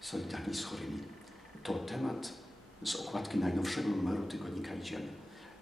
solidarni z chorymi. To temat z okładki najnowszego numeru tygodnika Idziemy.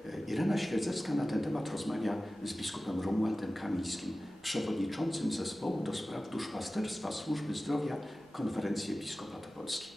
E, Irena Świedzewska na ten temat rozmawia z biskupem Romualdem Kamińskim, przewodniczącym zespołu do spraw duszpasterstwa Służby Zdrowia Konferencji Episkopatu Polski.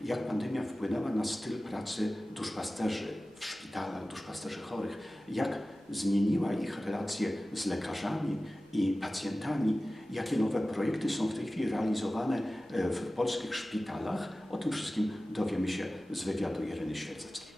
Jak pandemia wpłynęła na styl pracy duszpasterzy w szpitalach, duszpasterzy chorych, jak zmieniła ich relacje z lekarzami i pacjentami, jakie nowe projekty są w tej chwili realizowane e, w polskich szpitalach. O tym wszystkim dowiemy się z wywiadu Ireny Świecewskiej.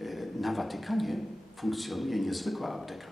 E, Na Watykanie funkcjonuje niezwykła apteka.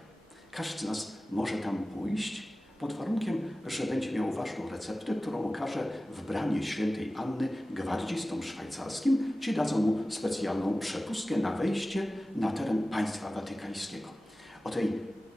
Każdy z nas może tam pójść pod warunkiem, że będzie miał ważną receptę, którą okaże w bramie świętej Anny gwardzistom szwajcarskim, ci dadzą mu specjalną przepustkę na wejście na teren państwa watykańskiego. O tej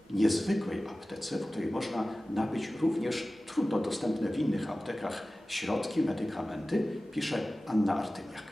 niezwykłej aptece, w której można nabyć również trudno dostępne w innych aptekach środki, medykamenty, pisze Anna Artymiak.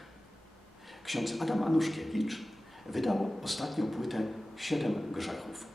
Ksiądz Adam Anuszkiewicz wydał ostatnią płytę Siedem grzechów.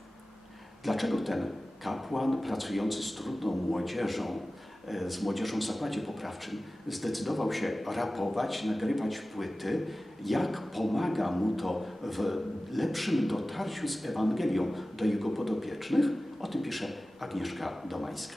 Dlaczego ten kapłan pracujący z trudną młodzieżą, e, z młodzieżą w zakładzie poprawczym, zdecydował się rapować, nagrywać płyty, jak pomaga mu to w lepszym dotarciu z Ewangelią do jego podopiecznych, o tym pisze Agnieszka Domańska.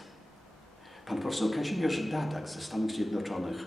Pan profesor Kazimierz Dadak ze Stanów Zjednoczonych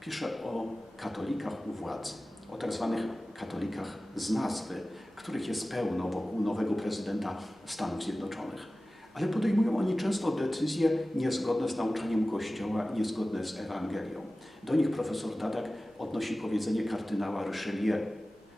pisze o katolikach u władzy, o tak zwanych katolikach z nazwy, których jest pełno wokół nowego prezydenta Stanów Zjednoczonych. Ale podejmują oni często decyzje niezgodne z nauczaniem Kościoła, niezgodne z Ewangelią. Do nich profesor Dadak odnosi powiedzenie kardynała Richelieu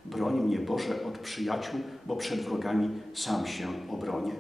Broń mnie Boże od przyjaciół, bo przed wrogami sam się obronię.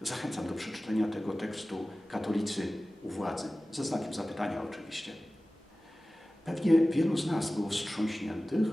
Zachęcam do przeczytania tego tekstu Katolicy u władzy, ze znakiem zapytania oczywiście. Pewnie wielu z nas było wstrząśniętych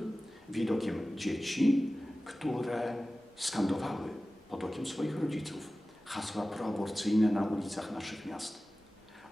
widokiem dzieci, które skandowały pod okiem swoich rodziców hasła proaborcyjne na ulicach naszych miast.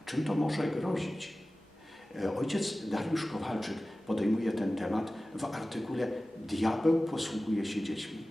Czym to może grozić? E, Ojciec Dariusz Kowalczyk podejmuje ten temat w artykule Diabeł posługuje się dziećmi.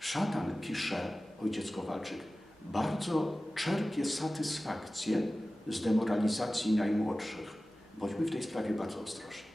Szatan, pisze ojciec Kowalczyk, bardzo czerpie satysfakcję z demoralizacji najmłodszych. Bądźmy w tej sprawie bardzo ostrożni.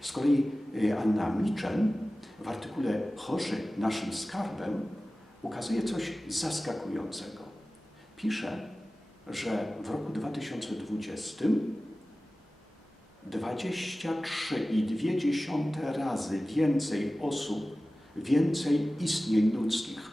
Z kolei y, Anna Miczen w artykule Chorzy naszym skarbem ukazuje coś zaskakującego. Pisze, że w roku 2020 23,2 razy więcej osób, więcej istnień ludzkich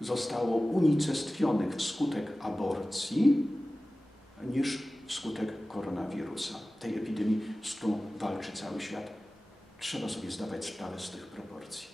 zostało unicestwionych wskutek aborcji niż wskutek koronawirusa, tej epidemii, z którą walczy cały świat. Trzeba sobie zdawać sprawę z tych proporcji.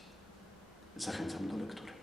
Zachęcam do lektury.